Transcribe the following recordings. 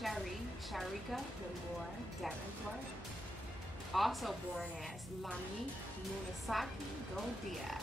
Shari, Sharika Namor Davenport, also born as Lami Munasaki Godia.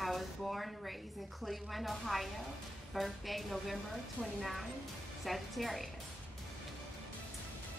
I was born and raised in Cleveland, Ohio, birthday November 29, Sagittarius.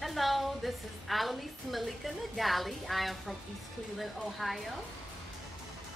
Hello, this is Alamis Malika Nagali. I am from East Cleveland, Ohio.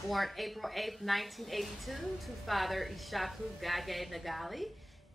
Born April 8, 1982 to father Ishaku Gage Nagali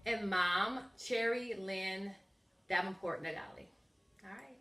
and mom Cherry Lynn Davenport Nagali. All right.